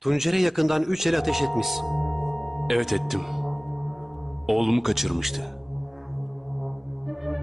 Tuncer'e yakından üç el ateş etmişsin. Evet ettim. Oğlumu kaçırmıştı.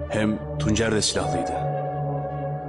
Hem Tuncer de silahlıydı.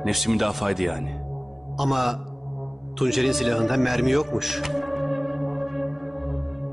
Nefsi müdafaydı yani. Ama Tuncer'in silahında mermi yokmuş.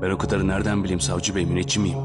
Ben o kadarı nereden bileyim savcı bey müneccim miyim?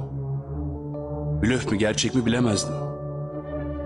Blöf mü gerçek mi bilemezdim.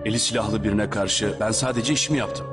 Eli silahlı birine karşı ben sadece işimi yaptım.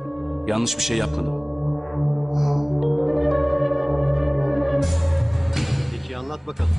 Yanlış bir şey yapmadım. Anlat bakalım.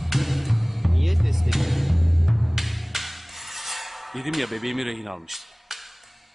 Niye destek Dedim ya bebeğimi rehin almıştı.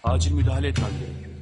Acil müdahale etmem gerekiyordu.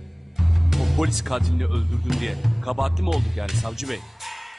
O polis katilini öldürdüm diye kabahatli mi olduk yani savcı bey?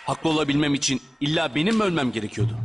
Haklı olabilmem için illa benim mi ölmem gerekiyordu?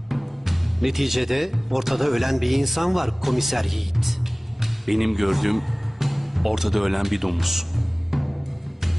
Neticede ortada ölen bir insan var komiser Yiğit. Benim gördüğüm ortada ölen bir domuz.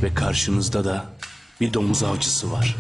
Ve karşınızda da bir domuz avcısı var.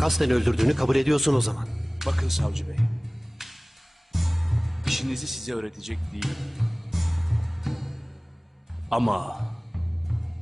Kasten öldürdüğünü kabul ediyorsun o zaman. Bakın savcı bey. İşinizi size öğretecek değilim. Ama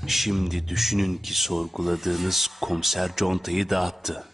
şimdi düşünün ki sorguladığınız komiser contayı dağıttı.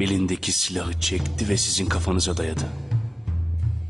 Belindeki silahı çekti ve sizin kafanıza dayadı.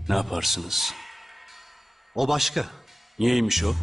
Ne yaparsınız? O başka. Niyeymiş o?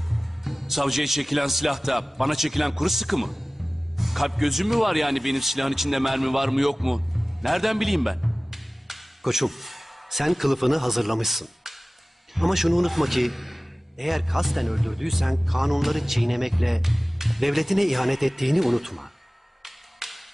Savcıya çekilen silah da bana çekilen kuru sıkı mı? Kalp gözüm mü var yani benim silahın içinde mermi var mı yok mu? Nereden bileyim ben? Koçum, sen kılıfını hazırlamışsın. Ama şunu unutma ki, eğer kasten öldürdüysen kanunları çiğnemekle devletine ihanet ettiğini unutma.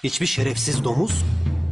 Hiçbir şerefsiz domuz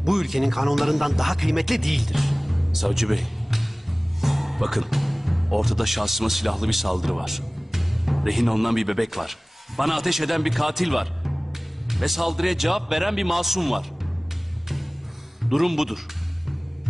bu ülkenin kanunlarından daha kıymetli değildir. Savcı bey. Bakın ortada şahsıma silahlı bir saldırı var. Rehin alınan bir bebek var. Bana ateş eden bir katil var. Ve saldırıya cevap veren bir masum var. Durum budur.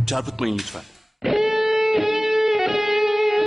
Çarpıtmayın lütfen.